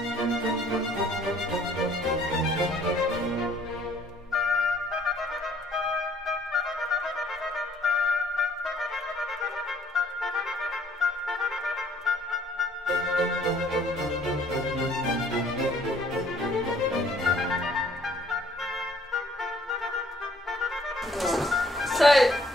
So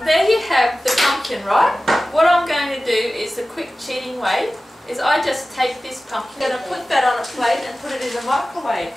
there you have the pumpkin, right? What I'm going to do is a quick cheating way is I just take this pumpkin, and to put that on a plate and put it in the microwave.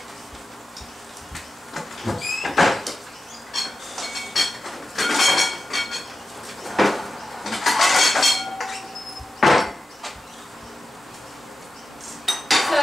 So,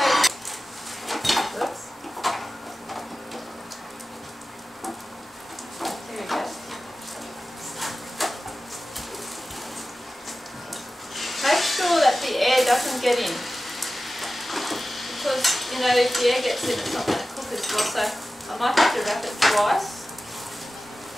oops. There we go. Make sure that the doesn't get in. Because, you know, if the air gets in, it's not going to cook as well. So I might have to wrap it twice,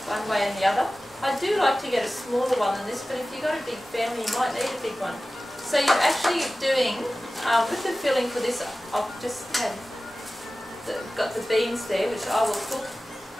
one way and the other. I do like to get a smaller one than this, but if you've got a big family, you might need a big one. So you're actually doing, um, with the filling for this, I've just had, the, got the beans there, which I will cook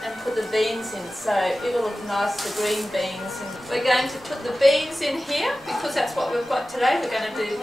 and put the beans in so it'll look nice, the green beans. And we're going to put the beans in here because that's what we've got today. We're going to do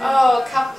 oh, a cup,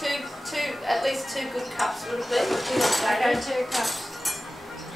two, two, at least two good cups would it be? Potato, two cups.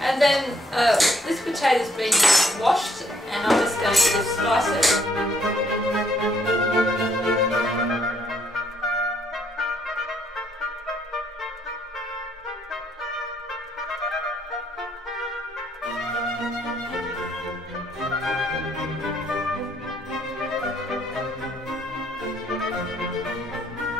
And then uh, this potato's been washed